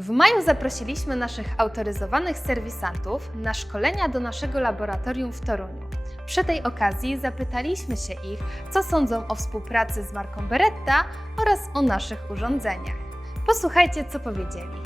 W maju zaprosiliśmy naszych autoryzowanych serwisantów na szkolenia do naszego laboratorium w Toruniu. Przy tej okazji zapytaliśmy się ich, co sądzą o współpracy z marką Beretta oraz o naszych urządzeniach. Posłuchajcie, co powiedzieli.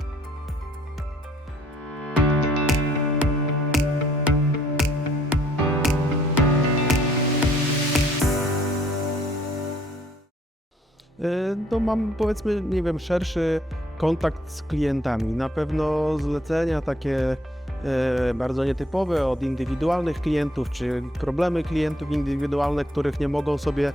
Y, No mam powiedzmy, nie wiem, szerszy kontakt z klientami. Na pewno zlecenia takie e, bardzo nietypowe od indywidualnych klientów, czy problemy klientów indywidualne, których nie mogą sobie,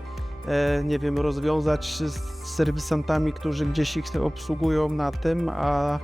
e, nie wiem, rozwiązać z serwisantami, którzy gdzieś ich obsługują na tym, a,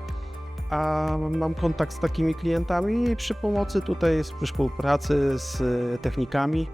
a mam kontakt z takimi klientami i przy pomocy tutaj, przy współpracy z e, technikami,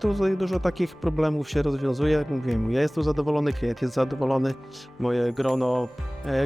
tutaj dużo takich problemów się rozwiązuje. Jak mówiłem, ja jestem zadowolony, klient jest zadowolony, moje grono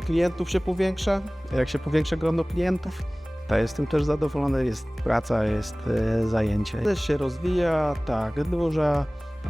klientów się powiększa. Jak się powiększa grono klientów, to jestem też zadowolony, jest praca, jest e, zajęcie. Też się rozwija, tak, duża,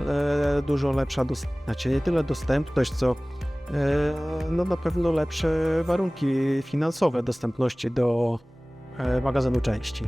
e, dużo lepsza, znaczy nie tyle dostępność, co e, no na pewno lepsze warunki finansowe dostępności do e, magazynu części.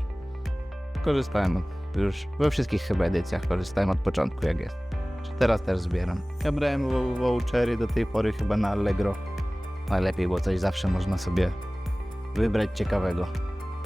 Korzystałem już we wszystkich chyba edycjach, korzystałem od początku jak jest. Teraz też zbieram. Ja brałem vouchery do tej pory chyba na Allegro. Najlepiej, bo coś zawsze można sobie wybrać ciekawego.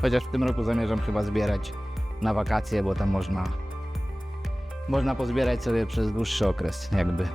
Chociaż w tym roku zamierzam chyba zbierać na wakacje, bo tam można można pozbierać sobie przez dłuższy okres jakby. E,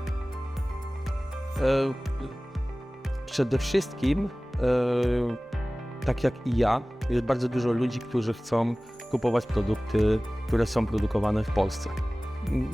Przede wszystkim, e, tak jak i ja, jest bardzo dużo ludzi, którzy chcą kupować produkty, które są produkowane w Polsce.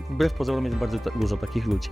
Wbrew pozorom jest bardzo dużo takich ludzi.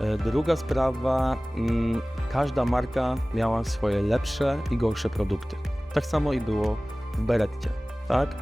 E, Druga sprawa, mm, każda marka miała swoje lepsze i gorsze produkty. Tak samo i było w Beretcie, tak? E,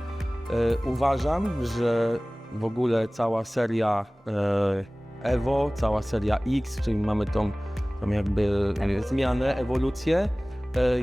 Uważam, że w ogóle cała seria e, Evo, cała seria X, czyli mamy tą, tą jakby zmianę, ewolucję,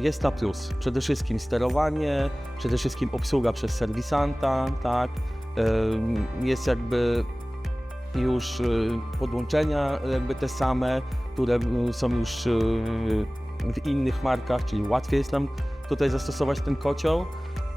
jest na plus. Przede wszystkim sterowanie, przede wszystkim obsługa przez serwisanta, tak? Jest jakby już e, podłączenia jakby te same, które są już e, w innych markach, czyli łatwiej jest nam tutaj zastosować ten kocioł,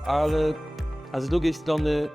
ale a z drugiej strony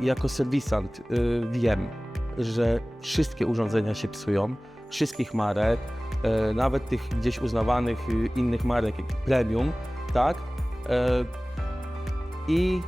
jako serwisant y, wiem, że wszystkie urządzenia się psują, wszystkich marek, nawet tych gdzieś uznawanych y, innych marek, jak premium, tak? I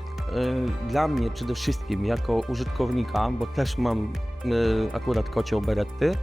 dla mnie przede wszystkim jako użytkownika, bo też mam e, akurat kocioł Beretty,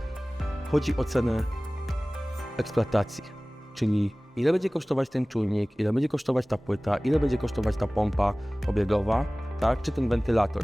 chodzi o cenę eksploatacji, czyli ile będzie kosztować ten czujnik, ile będzie kosztować ta płyta, ile będzie kosztować ta pompa obiegowa, tak, czy ten wentylator.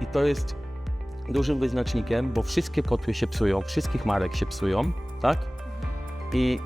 I to jest dużym wyznacznikiem, bo wszystkie kotły się psują, wszystkich marek się psują, tak? I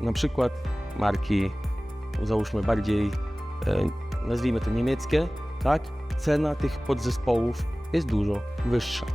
na przykład marki, załóżmy bardziej, e, nazwijmy to niemieckie, tak? Cena tych podzespołów jest dużo wyższa.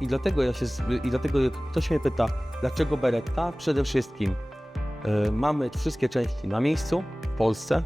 I dlatego ja się, i dlatego ktoś mnie pyta, dlaczego Beretta? Przede wszystkim e, mamy wszystkie części na miejscu w Polsce.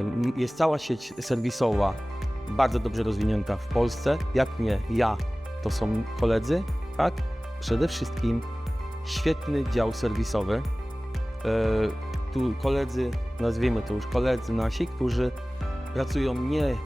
M- Jest cała sieć serwisowa bardzo dobrze rozwinięta w Polsce. Jak nie ja, to są koledzy, tak? Przede wszystkim świetny dział serwisowy. E, Tu koledzy, nazwijmy to już koledzy nasi, którzy pracują nie e,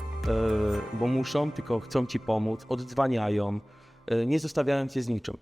bo muszą, tylko chcą Ci pomóc, oddzwaniają, e, nie zostawiają Cię z niczym.